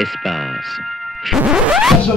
Espace. Is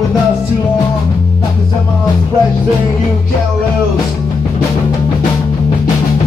with us too long. You can't lose.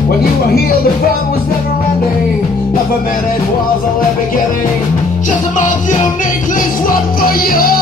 When you were here, the fun was never ending. Half a minute was the beginning. Just a month unique, this one for you.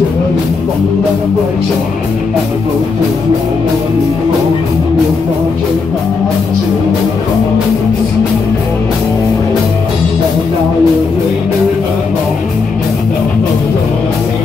It, fucking not your heart to the cross. And you're leaning alone. And the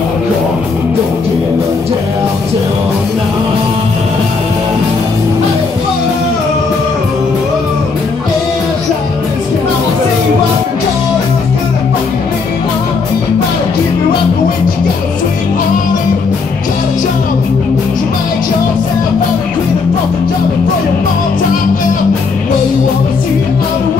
Get a sweet morning, got a job, to make yourself queen and profit job for your more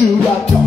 should I go?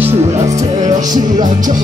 Should I stay or should I go?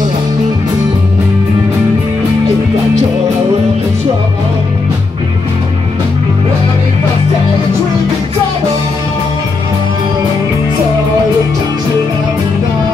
If I go, I will be trouble. Well, if I stay, it will be trouble. So I will just should I know?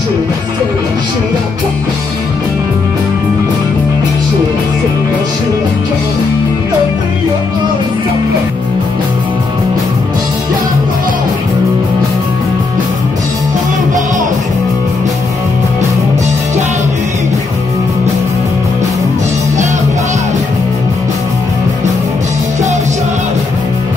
Should I stay or should I go? Should I stay or should I go? Don't be your own sucker.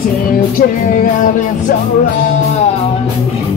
It's alright.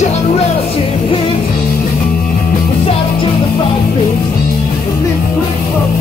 Generation hit. We saddle to the fight beat. The leaf quick from